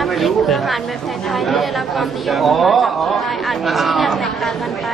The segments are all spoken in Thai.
น้ำพริกคืออาหารแบบไทยๆที่ได้รับความนิยมมาจากคนไทยอาจมีชื่อเรียกแตกต่างกันไป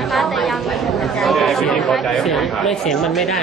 นะคะแต่ยังมีส่วนประกอบพี่ที่เข้าใจคล้ายคลึงรับไม่เสียงมันไม่ได้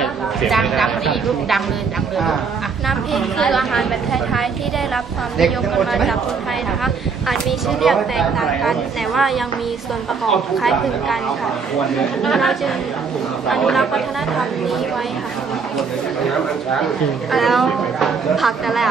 ดังไม่ดัได้งมาอีกลูกดังเลยดังเลยอะน้ำพริกคืออาหารแบบไทยๆที่ได้รับความนิยมกันมาจากคนไทยนะคะ อาจมีชื่อเรียกแตกต่างกัน แต่ว่ายังมีส่วนประกอบคล้ายคลึงกันค่ะเราจึงอนุรักษ์วัฒนธรรมนี้ไว้ค่ะ แล้วผักแต่ละ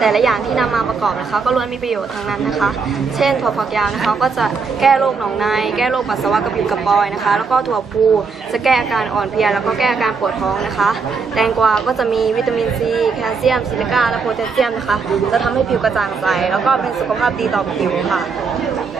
แต่ละอย่างที่นำมาประกอบนะคะ ก็ล้วนมีประโยชน์ทั้งนั้นนะคะ เช่นถั่วฝักยาวนะคะ ก็จะแก้โรคหนองใน แก้โรคปัสสาวะกระปิดกระปอยนะคะ แล้วก็ถั่วพูจะแก้อาการอ่อนเพลียแล้วก็แก้อาการปวดท้องนะคะ แตงกวาก็จะมีวิตามินซีแคลเซียมซิลิก้าและโพแทสเซียมนะคะ จะทำให้ผิวกระจ่างใสแล้วก็เป็นสุขภาพดีต่อผิวค่ะ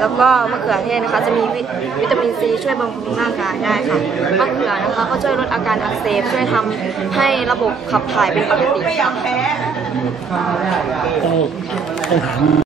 แล้วก็มะเขือเทศนะคะจะมีวิวตามินซีช่วยบำรุงร่างกายได้ค่ะมะเขือนะคะก็ช่วยลดอาการอักเสบช่วยทำให้ระบบขับถ่ายเป็นปกติค่ะต้องต้องถาม